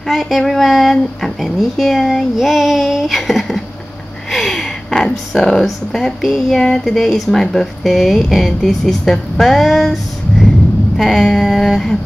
Hi everyone, I'm Annie here. Yay! I'm so super happy. Yeah, today is my birthday, and this is the first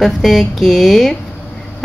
birthday gift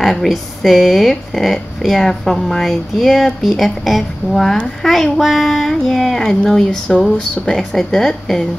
I've received. Uh, yeah, from my dear BFF Wa. Hi Wa. Yeah, I know you're so super excited, and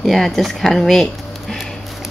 yeah, just can't wait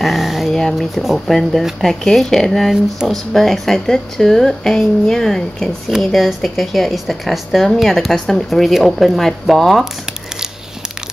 uh, yeah me to open the package and I'm so super excited too and yeah you can see the sticker here is the custom. Yeah the custom already opened my box.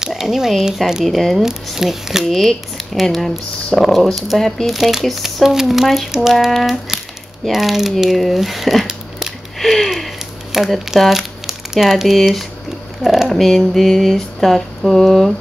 But anyways I didn't sneak peek and I'm so super happy. Thank you so much Wa yeah you. For the thought yeah this uh, I mean this thoughtful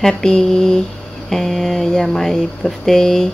happy and yeah my birthday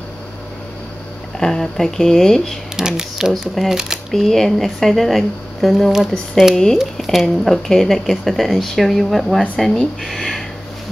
uh, package. I'm so super happy and excited. I don't know what to say. And okay let's get started and show you what was sent me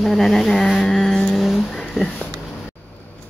la la la.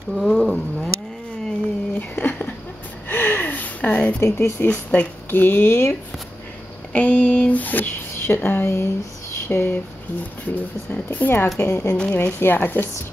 Oh my. I think this is the gift. And which should I share with you I think yeah okay. Anyways yeah I just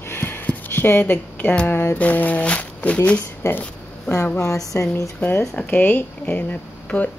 share the uh, the goodies that uh, was sent me first okay? And I put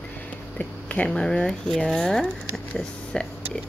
the camera here. I just set it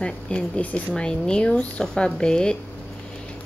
and this is my new sofa bed.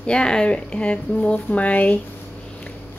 Yeah I have moved my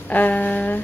uh,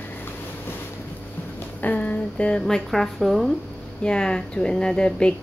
uh, the my craft room yeah to another big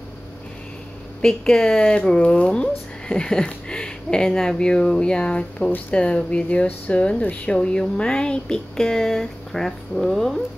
bigger rooms and I will yeah post a video soon to show you my bigger craft room.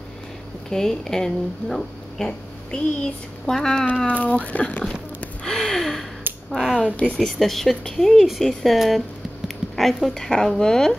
Okay and look at this. Wow. Wow this is the suitcase. It's a Eiffel Tower.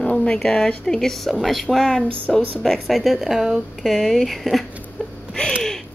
Oh my gosh thank you so much. Wow I'm so super excited. Okay.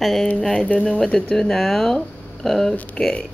And I don't know what to do now. Okay.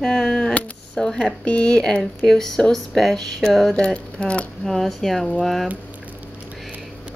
Uh, so happy and feel so special that uh, because yeah wow.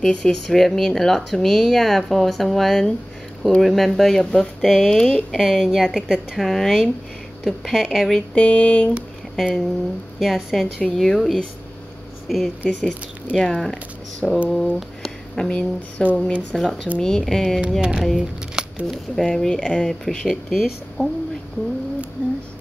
This is really mean a lot to me yeah for someone who remember your birthday and yeah take the time to pack everything and yeah send to you is it, this is yeah so I mean so means a lot to me and yeah I do very appreciate this. Oh my goodness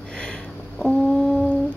oh,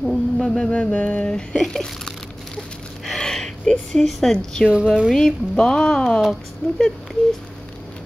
this is a jewelry box. Look at this.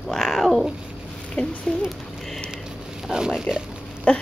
Wow. Can you see it? Oh my god.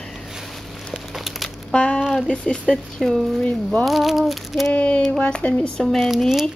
Wow this is the jewelry box. Yay wow sent me so many?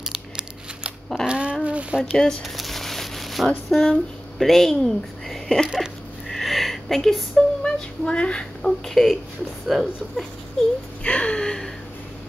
Wow gorgeous. Awesome. Blings thank you so much. Wow. Okay. I'm so happy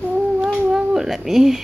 oh wow wow. Let me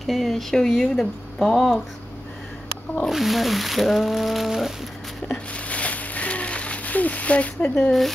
okay I show you the box? Oh my god. I'm so excited.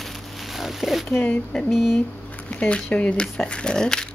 Okay okay. Let me okay show you this side first.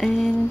And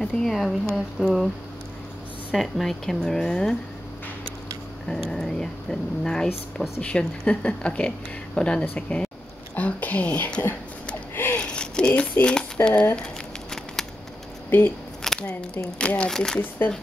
I think I will have to set my camera uh, yeah the nice position. Okay hold on a second. Okay. This is the bit landing. Yeah this is the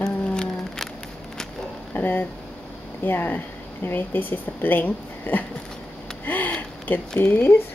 uh, the yeah anyway this is the bling get this.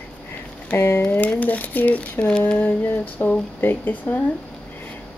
And the future yeah so big this one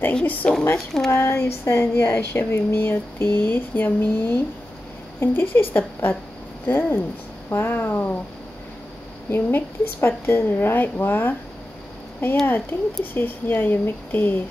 thank you so much while you send yeah share with me your this yummy. And this is the buttons wow. You make this button right wow oh, yeah I think this is yeah you make this.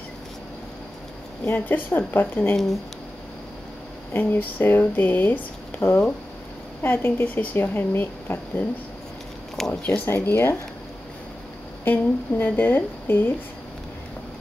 Yeah just a button and and you sew this pearl. Yeah, I think this is your handmade buttons. Gorgeous idea. And another this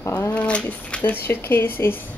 wow this the suitcase is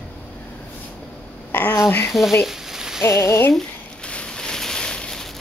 wow ah, love it. And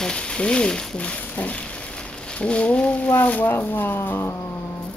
what's this inside? Oh wow wow wow.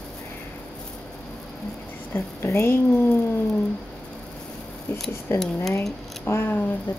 This is the bling. This is the neck wow the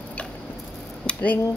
bling.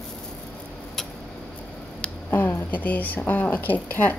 Oh look at this. Wow can cut.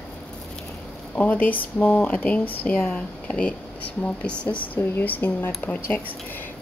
All these small I think yeah cut it small pieces to use in my projects.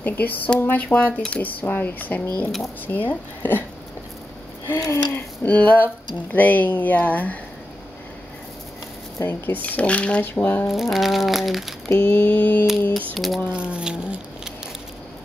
Thank you so much wow this is wow you sent me a box here. Love bling yeah thank you so much wow, wow and this one.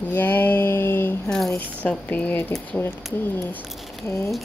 Yay. Oh it's so beautiful. This okay.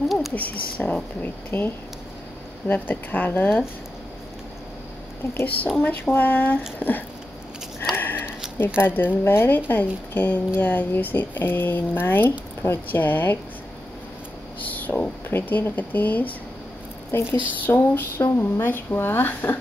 Oh this is so pretty. Love the colors thank you so much wow if I don't wear it I can yeah use it in my project. So pretty look at this. Thank you so so much wow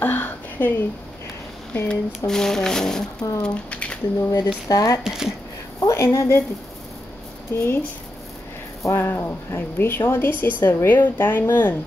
okay. And some more uh, oh don't know where to start. Oh another this. Wow I wish oh, this is a real diamond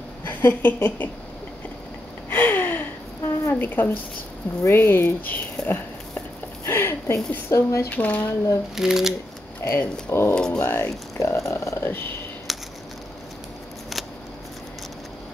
becomes rich thank you so much wow I love you. And oh my gosh.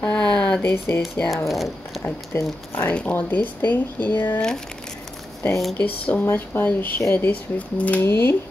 Ah this is yeah well I couldn't find all these things here. Thank you so much for you share this with me.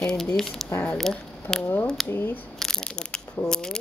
And this I love pearl. This I love pearl.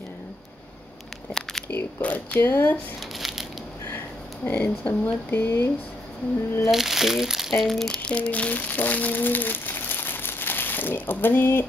Yeah. Thank you gorgeous and some more this love this and you share with me so many let me open it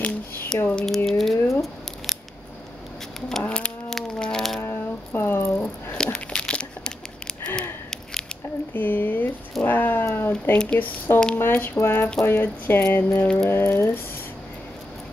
and show you. Wow wow wow. This. Wow thank you so much wow for your generous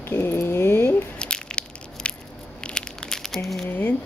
gift. And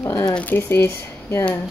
wow this is yeah.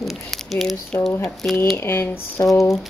You feel so happy and so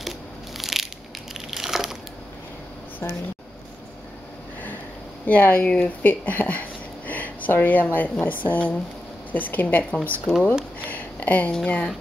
sorry. Yeah you fit sorry yeah my, my son just came back from school. And yeah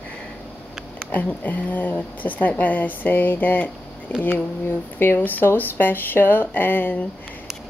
and uh, just like what I say that you you feel so special and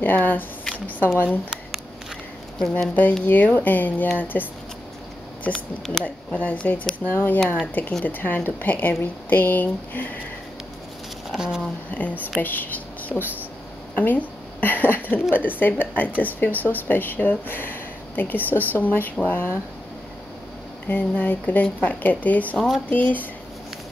yeah someone remember you and yeah just just like what I say just now yeah taking the time to pack everything uh, and special so I mean I don't know what to say but I just feel so special. Thank you so so much Wa and I couldn't forget this. All these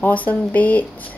awesome beads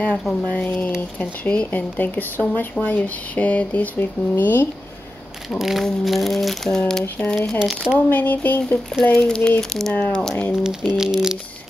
yeah from my country. And thank you so much why you share this with me oh my gosh I have so many things to play with now and this.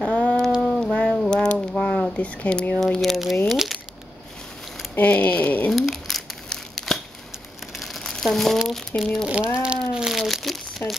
Oh wow wow wow this cameo earring. And some more cameo wow this is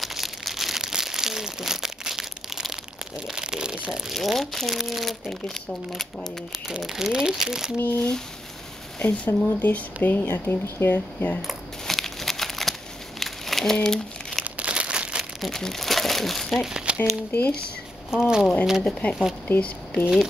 look at this hello cameo. Thank you so much for you share. This with me and some more this thing I think here yeah. And let me put that inside. And this oh another pack of these beads.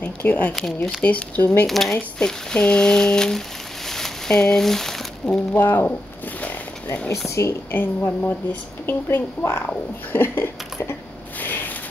Thank you I can use this to make my stick pin and wow. Let me see. And one more this bling bling wow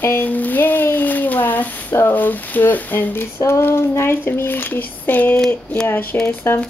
and yay was so good and be so nice to me she said yeah share some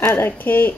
other cake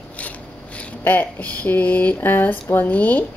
that she asked Bonnie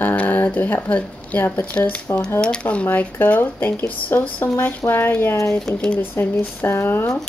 uh, to help her yeah purchase for her from Michael. Thank you so so much. Why yeah thinking to send me some?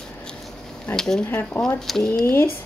I don't have all these.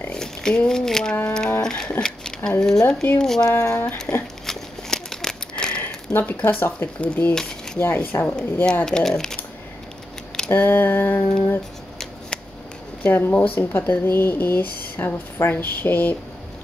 Thank you Wah. I love you Wah not because of the goodies. Yeah it's our yeah the the the most importantly is our friendship.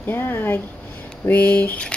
Yeah I wish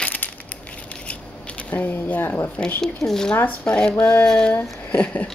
and yeah our friendship can last forever.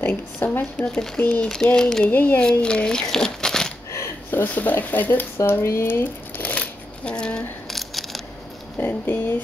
Thank you so much look at this yay yay yay yay yay. So super excited. Sorry. Uh, then this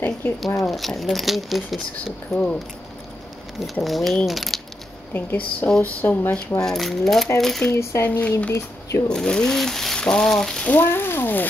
thank you. Wow I love it this is so cool. With the wing. Thank you so so much. Wow I love everything you sent me in this jewelry box. Wow.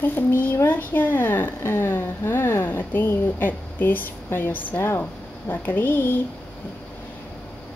There's a mirror here. Uh-huh. I think you add this by yourself. Luckily.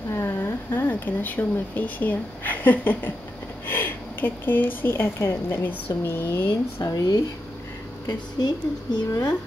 Uh-huh. Can I show my face here? Can, can you see? Okay let me zoom in. Sorry. Can see the mirror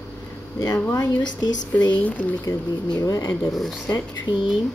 yeah why use this bling to make a mirror and the rosette trim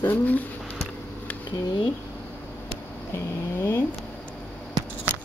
awesome. Okay. And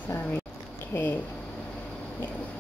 sorry. Okay.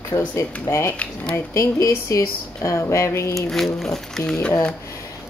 Close it back. I think this is a very will be a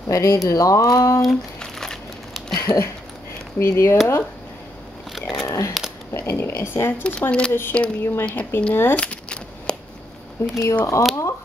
very long video. Yeah. But anyways yeah I just wanted to share with you my happiness with you all.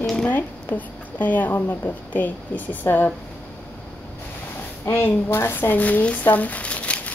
Yeah my birthday uh, yeah, on my birthday. This is a and what sent me some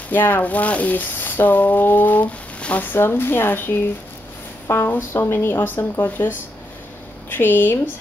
yeah what is so awesome. Yeah she found so many awesome gorgeous trims.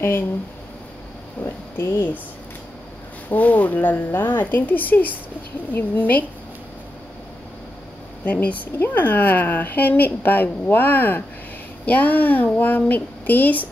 And what this? Oh la la. I think this is you make let me see. Yeah handmade by Wa yeah Wa make this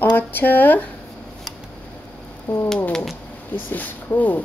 otter oh this is cool.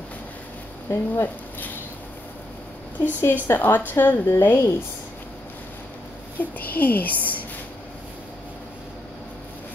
Then what? This is the otter lace. Look at this.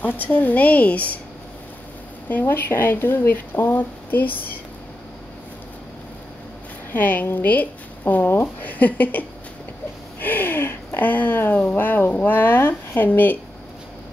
Otter lace. Then what should I do with all this? Hang it or oh wow wow. Handmade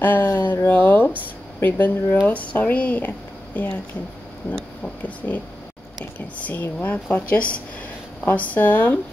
uh rose ribbon rose sorry yeah I can not focus it. I can see. Wow gorgeous. Awesome.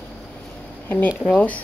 Handmade rose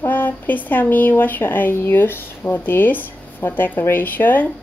well please tell me what should I use for this for decoration?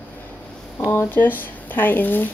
Or just tie in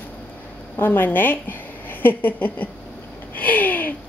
on my neck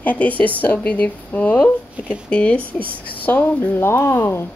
and this is so beautiful. Look at this. It's so long.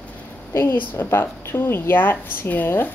I think it's about two yards here.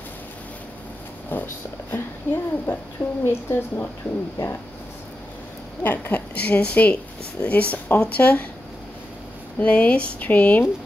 Oh so, yeah about two meters not two yards. Yeah you can see this otter lace trim.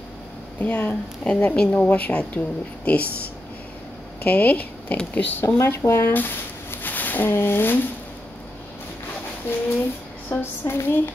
Yeah and let me know what should I do with this. Okay thank you so much Wow and okay, so Sally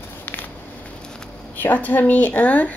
she offered me a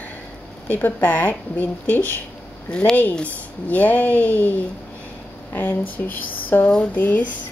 paper bag vintage lace yay. And she showed this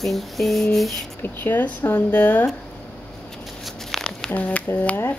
vintage pictures on the uh, the lab.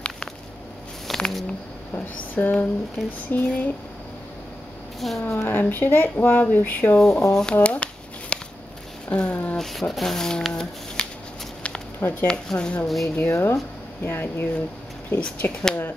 And awesome you can see it. Uh, I'm sure that Wa will show all her uh, pro uh, project on her video. Yeah you please check her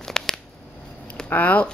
out.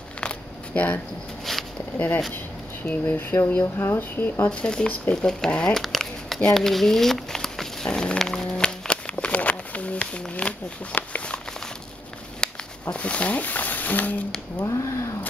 Yeah that she will show you how she altered this paper bag. Yeah really uh, okay after me a minute I just alter bag. And wow.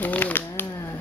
Oh yeah.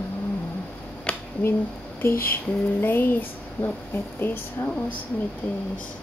Oh vintage lace look at this how awesome it is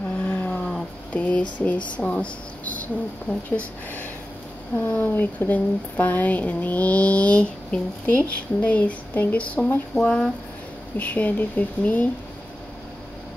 wow this is so, so gorgeous. Oh we couldn't find any vintage lace. Thank you so much Wa you shared it with me.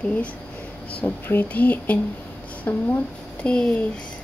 This so pretty. And some more this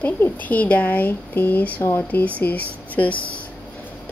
think you tea dye. This or this is just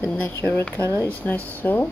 the natural color. It's nice so.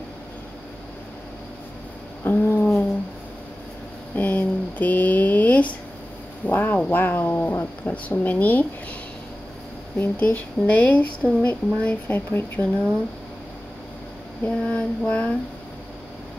Oh. And this. Wow wow. I've got so many. Vintage lace to make my fabric journal. Yeah wow.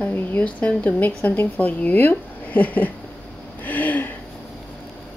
I will use them to make something for you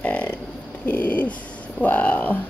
and this wow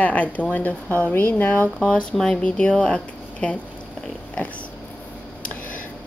yeah I don't want to hurry now cause my video I can gonna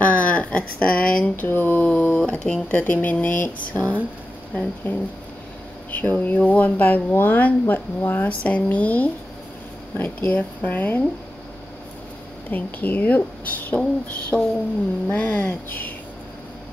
uh, extend to I think 30 minutes huh? I can show you one by one what was sent me my dear friend. Thank you so so much.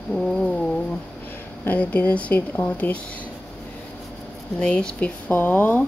Oh I didn't see all this lace before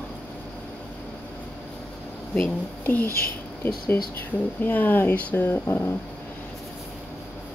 vintage. This is true. Yeah it's a, a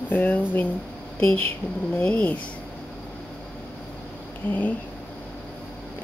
real vintage lace. Okay.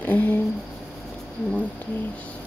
And what is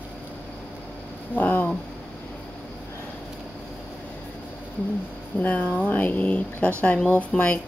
wow. Now I because I moved my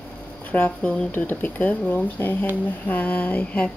craft room to the bigger rooms and I have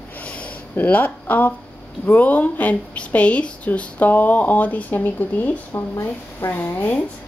a lot of room and space to store all these yummy goodies for my friends.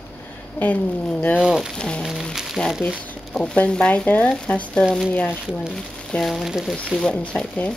And no and yeah this opened by the custom. Yeah she wanted, yeah, wanted to see what inside there.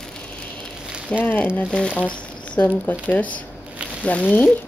Yeah another awesome gorgeous yummy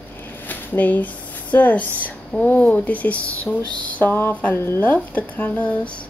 laces. Oh this is so soft. I love the colors.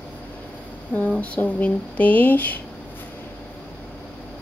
Oh so vintage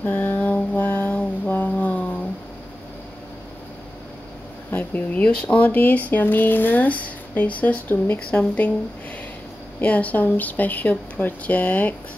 wow wow wow. I will use all these yumminess places to make something? Yeah some special projects.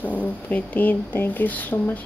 So pretty. Thank you so much.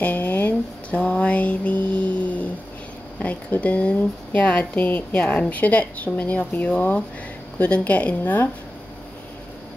And doily I couldn't. Yeah I think yeah I'm sure that so many of you all couldn't get enough.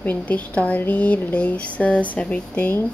Vintage doily laces everything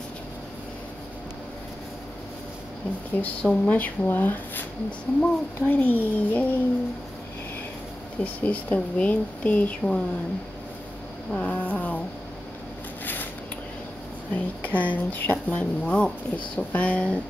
thank you so much wow and some more doily yay. This is the vintage one. Wow. I can shut my mouth. It's so bad.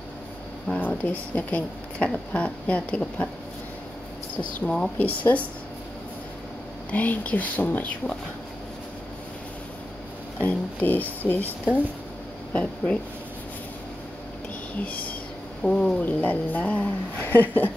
Wow this I can cut apart. Yeah take apart. It's the small pieces. Thank you so much wow and this is the fabric. This oh la la.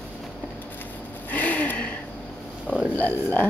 Oh la la.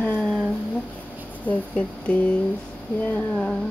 Look at this. Yeah.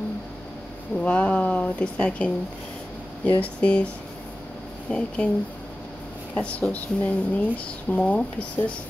Wow this I can use this. I can cut so many small pieces.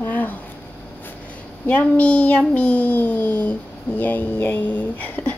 Wow. Yummy yummy. Yay yay.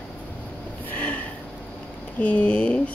This.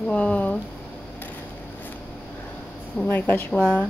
Wow oh my gosh wow.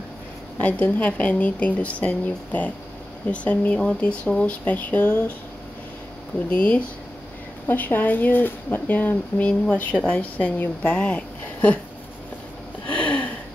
I don't have anything to send you back. You send me all these so special goodies. What should I use what yeah I mean what should I send you back?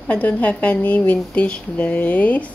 I don't have any vintage lace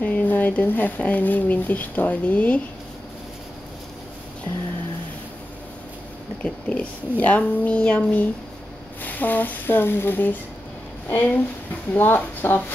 and I don't have any vintage doily uh, look at this. Yummy yummy. Awesome goodies and lots of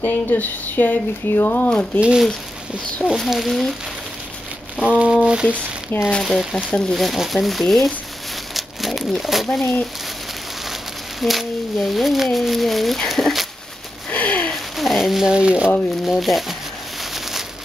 thing to share with you. All this is so heavy. Oh this yeah the custom didn't open this. Let me open it. Yay yay yay yay yay. I know you all will know that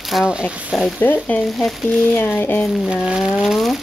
how excited and happy I am now.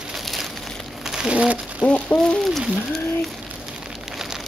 Oh, oh, oh my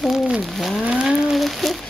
oh wow look at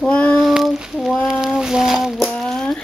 Wow, wow, wow, wow.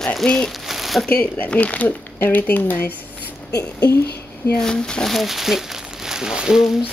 let me, okay, let me put everything nice. Yeah, I have make rooms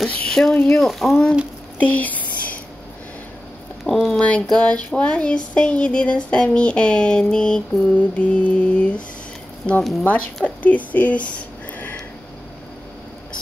to show you all this. Oh my gosh, why you say you didn't send me any goodies? Not much, but this is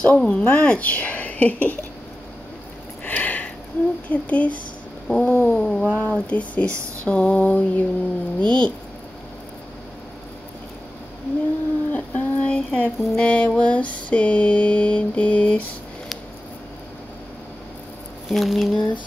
so much. look at this. Oh wow this is so unique. Yeah I have never seen this yumminess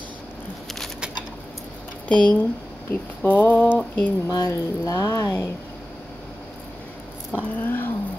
thing before in my life. Wow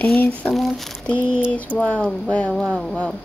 and some of these wow wow wow wow.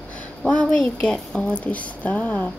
Wow where you get all this stuff?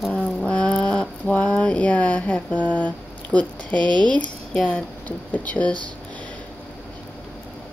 Wow wow wow yeah have a good taste. Yeah to purchase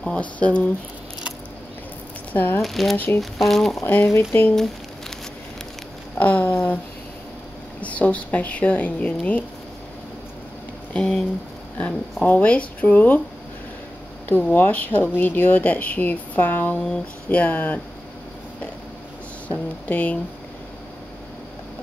awesome stuff. Yeah she found everything uh so special and unique. And I'm always true to watch her video that she found yeah something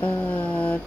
uh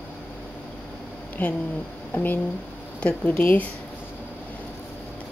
and I mean the goodies.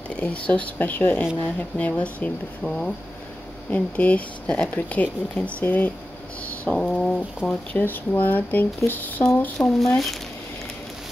Is so special and I have never seen before. And this the apricot you can see it. So gorgeous. Wow thank you so so much.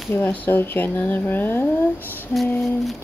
You are so generous and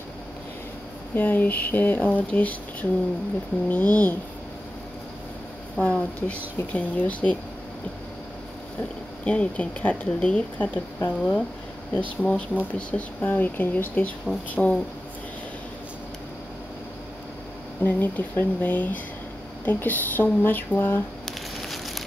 yeah you share all this to with me. Wow this you can use it. Yeah you can cut the leaf cut the flower the small small pieces. Wow you can use this for so many different ways. Thank you so much wow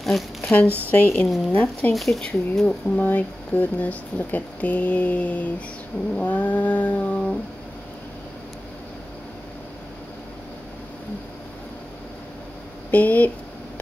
I can't say enough. Thank you to you. Oh my goodness look at this. Wow babe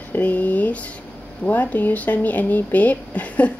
please. Why do you send me any babe?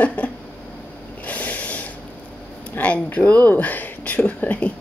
Andrew truly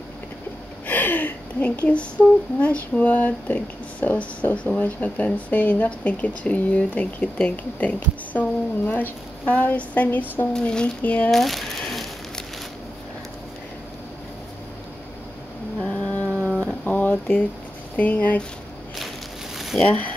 thank you so much wow thank you so so so much I can't say enough. Thank you to you. Thank you thank you thank you so much. Wow you sent me so many here. Wow all this thing I yeah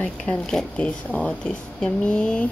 I can't get this all these yummy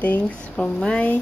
things from my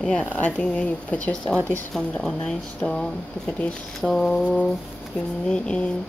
yeah I think you purchased all this from the online store look at this so unique in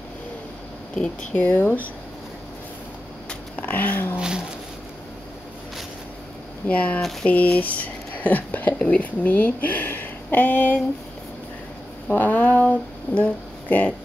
details. Wow. Yeah please bear with me. And wow look at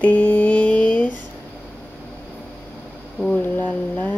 this Ooh la la,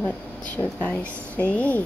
what should I say?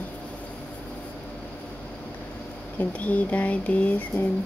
Can he dye this and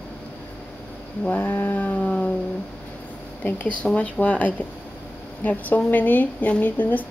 wow. Thank you so much. Wow I have so many yummy things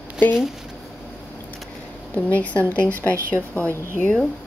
to make something special for you.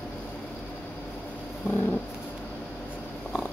Wow. Oh,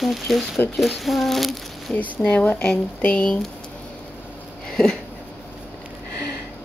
gorgeous gorgeous wow. It's never ending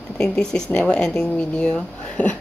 I think this is never ending video.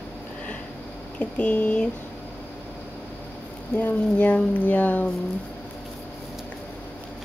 This yum yum yum.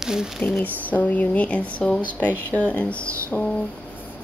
Everything is so unique and so special and so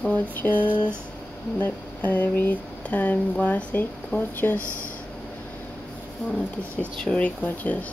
gorgeous. Like every time was it gorgeous. Oh this is truly gorgeous.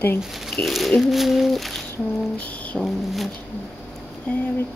Thank you so so much. Every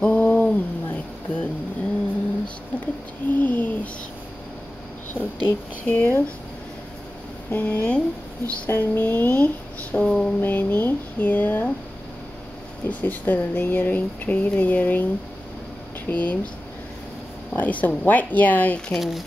oh my goodness. Look at this so detailed. And you send me so many here. This is the layering tree layering trims well, it's a white yeah you can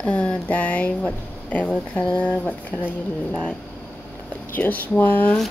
uh, dye whatever color what color you like. Just one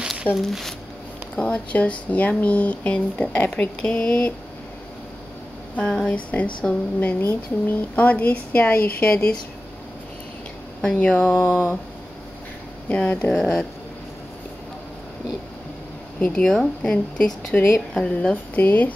awesome. Gorgeous yummy and the apricot wow you sent so many to me. Oh this yeah you share this on your yeah the video. And this tulip I love this.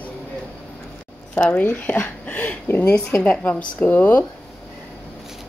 Sorry Eunice came back from school.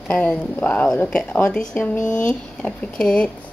And wow look at all these yummy apricots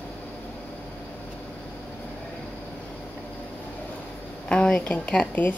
how you can cut this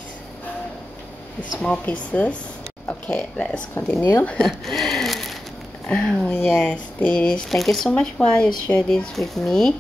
small pieces. Okay let's continue. Oh yes this. Thank you so much why you share this with me.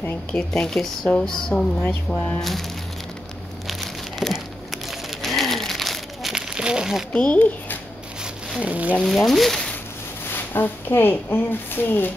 Thank you thank you so so much wow. So happy and yum yum. Okay, and see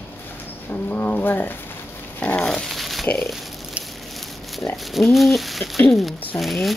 some more what else. Okay, let me. sorry.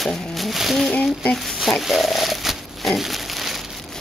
So happy and excited, and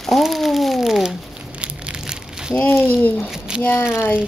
oh, yay! Yeah.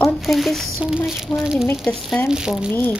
Oh, thank you so much. Wow, you make the stamp for me.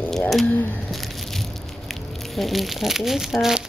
Yeah let me cut this up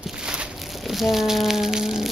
oh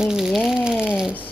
yes.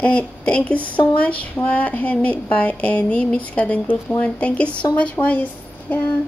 Hey, thank you so much for handmade by Annie Miss Garden Grove one. Thank you so much for it's yeah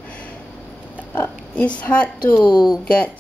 uh, it's hard to get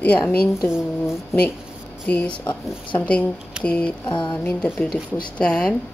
yeah I mean to make this uh, something the uh, I mean the beautiful stamp.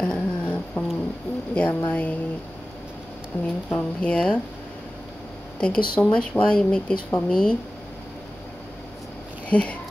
Uh, from yeah my I mean from here. Thank you so much why you make this for me.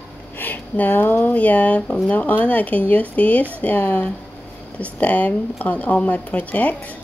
Now yeah from now on I can use this yeah to stamp on all my projects.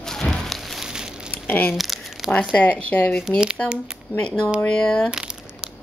And Wasa share with me some magnolia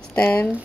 stamp.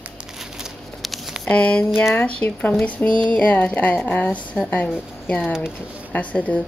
And yeah she promised me yeah I asked her I yeah asked her to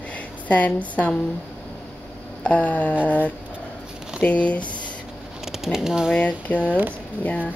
send some uh this magnolia girls yeah.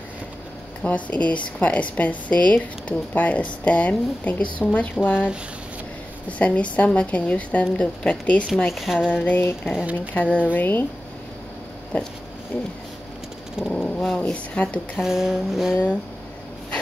Because it's quite expensive to buy a stamp. Thank you so much one send me some I can use them to practice my coloring I mean coloring. But oh wow it's hard to color.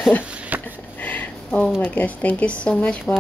Oh my gosh thank you so much Wa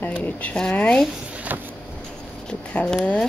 I will try to color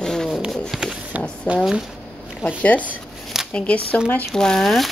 oh it's awesome gorgeous thank you so much Wa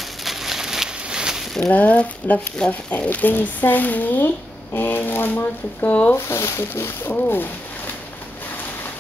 love love love everything you sent me. And one more to go for the goodies oh.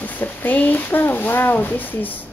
It's a paper. Wow this is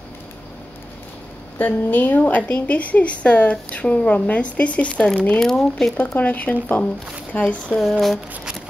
the new I think this is the true romance. This is the new paper collection from Kaiser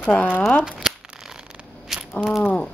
Craft oh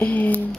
and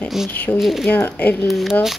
let me show you. Yeah I love.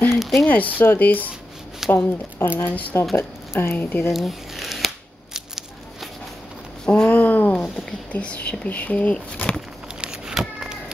I think I saw this from the online store but I didn't. Wow look at this shabby chic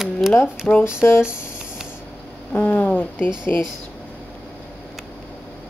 love roses. Oh this is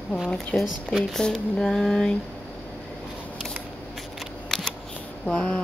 gorgeous paper line. Wow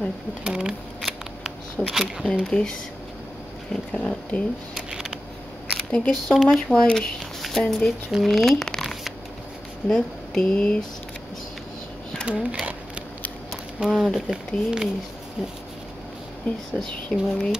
I put out so different this can cut out this thank you so much why you send it to me. Look this. Wow look at this. This is shimmery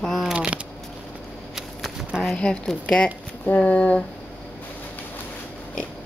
wow. I have to get the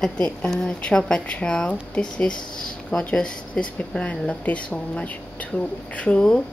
at the uh, 12 by 12 this is gorgeous. This paper I love this so much. True true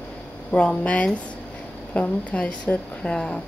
romance from Kaiser Craft.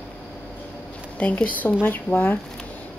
Thank you so much Wa.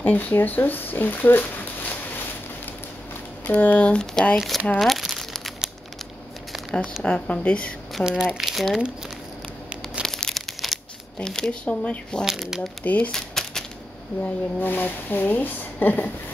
And she also include the die cut as uh, from this collection. Thank you so much for I love this. Yeah you know my face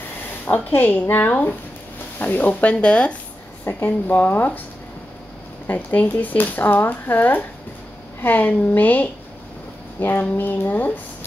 okay now I will open the second box? I think this is all her handmade yumminess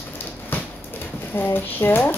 pressure.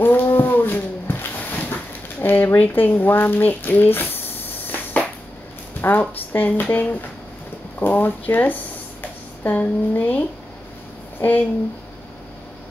Oh everything one make is outstanding gorgeous stunning and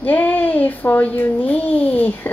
yay for uni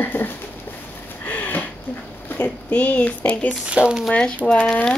look at this. Thank you so much Wa.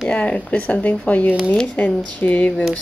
Yeah I create something for Eunice and she will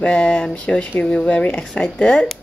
well, I'm sure she will very excited.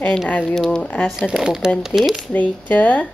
And I will ask her to open this later.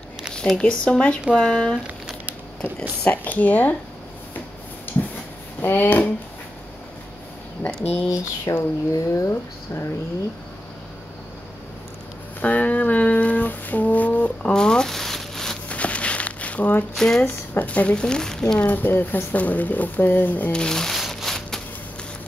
Thank you so much Wa. Put the sack here. And let me show you. Sorry uh, full of gorgeous but everything yeah the custom already open and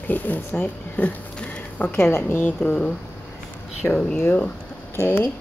paid inside. Okay let me do show you okay?